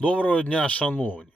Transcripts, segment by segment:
Доброго дня, шановні.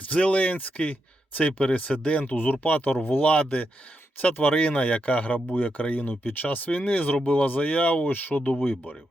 Зеленський, цей пересидент, узурпатор влади, ця тварина, яка грабує країну під час війни, зробила заяву щодо виборів.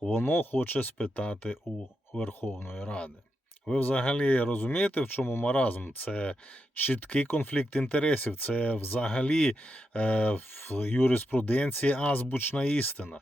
Воно хоче спитати у Верховної Ради. Ви взагалі розумієте, в чому маразм? Це чіткий конфлікт інтересів, це взагалі е, в юриспруденції азбучна істина.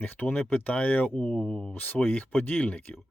Ніхто не питає у своїх подільників.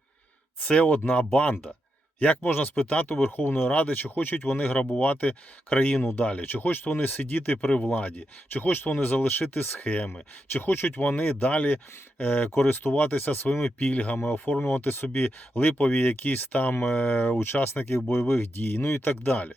Це одна банда. Як можна спитати у Верховної Ради, чи хочуть вони грабувати країну далі, чи хочуть вони сидіти при владі, чи хочуть вони залишити схеми, чи хочуть вони далі е, користуватися своїми пільгами, оформлювати собі липові якісь там е, учасників бойових дій, ну і так далі.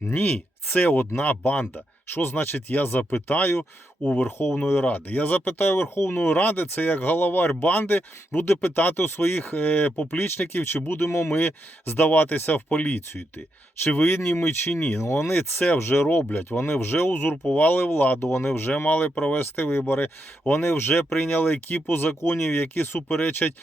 Ні, це одна банда. Що значить я запитаю у Верховної Ради? Я запитаю Верховної Ради, це як головар банди буде питати у своїх е, поплічників, чи будемо ми здаватися в поліцію йти. Чи винні ми, чи ні. Ну, вони це вже роблять. Вони вже узурпували владу, вони вже мали провести вибори, вони вже прийняли кіпу законів, які суперечать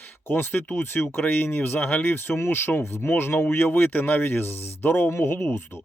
Конституції України, взагалі всьому, що можна уявити навіть здоровому глузду.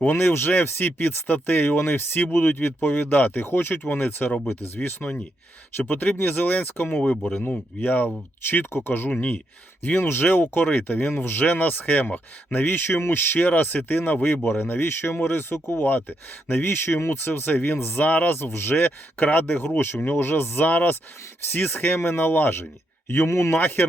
Вони вже всі під статтею, вони всі будуть відповідати. Хочуть вони це робити? Звісно, ні. Чи потрібні Зеленському вибори? Ну, я чітко кажу ні. Він вже у корита, він вже на схемах. Навіщо йому ще раз іти на вибори? Навіщо йому ризикувати? Навіщо йому це все? Він зараз вже краде гроші. У нього вже зараз всі схеми налажені. Йому нахер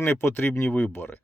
не потрібні вибори.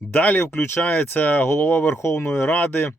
Далі включається голова Верховної Ради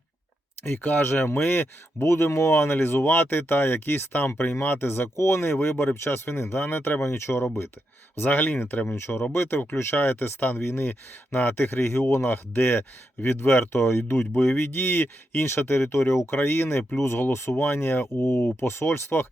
і каже: ми будемо аналізувати та якісь там приймати закони, вибори під час війни. Да, не треба нічого робити. Взагалі не треба нічого робити. Включаєте стан війни на тих регіонах, де відверто йдуть бойові дії, інша територія України, плюс голосування у посольствах.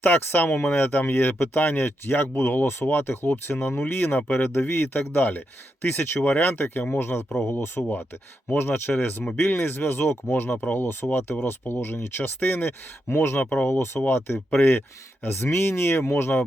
Так само у мене там є питання, як будуть голосувати хлопці на нулі, на передовій і так далі. Тисячі варіантів, як можна проголосувати. Можна через мобільний зв'язок, можна проголосувати в розположенні частини, можна проголосувати при зміні, можна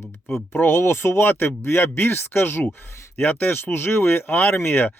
проголосувати. Я більш скажу, я теж служив, і армія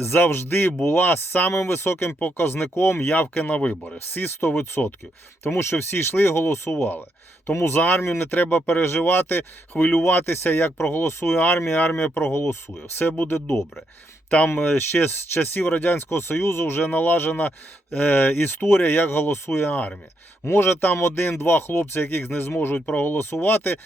завжди була самим високим показником явки на вибори. Всі 100%. Тому що всі йшли і голосували. Тому за армію не треба переживати, хвилюватися, як проголосує армія, армія проголосує. Все буде добре. Там е, ще з часів Радянського Союзу вже налажена е, історія, як голосує армія. Може, там один-два хлопці, яких не зможуть проголосувати,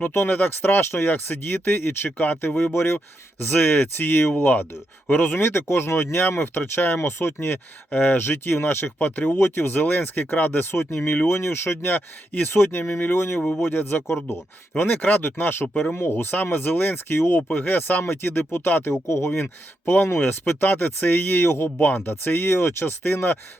ну то не так страшно, як сидіти і чекати виборів з цією владою. Ви розумієте, кожного дня ми втрачаємо сотні е, життів наших патріотів. Зеленський краде сотні мільйонів щодня і сотнями мільйонів виводять за кордон. Вони крадуть нашу перемогу. Саме Зеленський і ОПГ, саме ті депутати, у кого він планує спитати, це і є його банда, це є його частина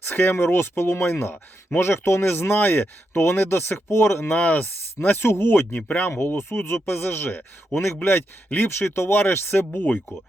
схеми розпилу майна. Може, хто не знає, то вони до сих пор на, на сьогодні прям голосують за ОПЗЖ. У них, блядь, ліпший товариш це Бойко.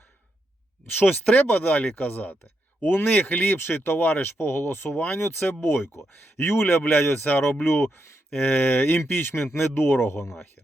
Щось треба далі казати? У них ліпший товариш по голосуванню це Бойко. Юля, блядь, оця роблю е, імпічмент недорого нахер.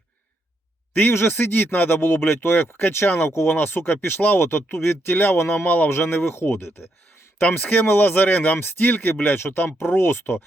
Ти вже сидіти треба було, блядь, то як в Качановку вона, сука, пішла, от, від тіля вона мала вже не виходити. Там схеми Лазаренка, там стільки, блядь, що там просто.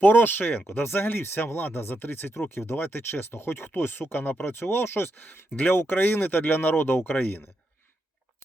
Порошенко, да взагалі вся влада за 30 років, давайте чесно, хоч хтось, сука, напрацював щось для України та для народу України.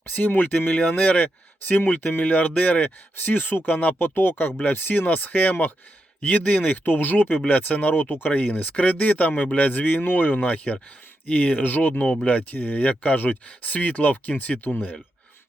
Всі мультимільйонери, всі мультимільярдери, всі, сука, на потоках, блядь, всі на схемах. Єдиний, хто в жопі, блядь, це народ України. З кредитами, блядь, з війною нахер. І жодного, блядь, е, як кажуть, світла в кінці тунелю.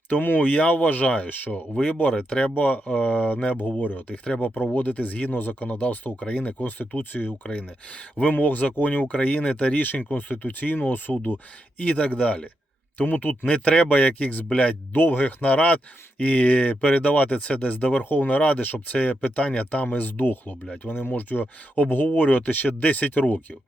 Тому я вважаю, що вибори треба е, не обговорювати. Їх треба проводити згідно законодавства України, Конституції України, вимог законів України та рішень Конституційного суду і так далі. Тому тут не треба якихось, блядь, довгих нарад і передавати це десь до Верховної Ради, щоб це питання там і здохло, блядь. Вони можуть його обговорювати ще 10 років.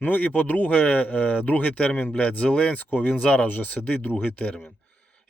Ну і по-друге, е, другий термін, блядь, Зеленського, він зараз вже сидить, другий термін.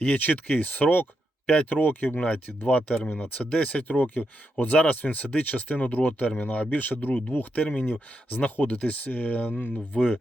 Є чіткий срок, 5 років, блядь, два терміна це 10 років. От зараз він сидить частину другого терміну, а більше двох термінів знаходитись е, в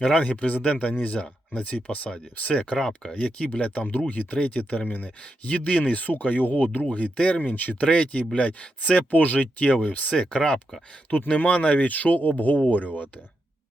рангі президента нельзя на цій посаді. Все, крапка. Які, блядь, там другі, треті терміни. Єдиний, сука, його другий термін чи третій, блядь, це пожиттєвий. Все, крапка. Тут нема навіть що обговорювати.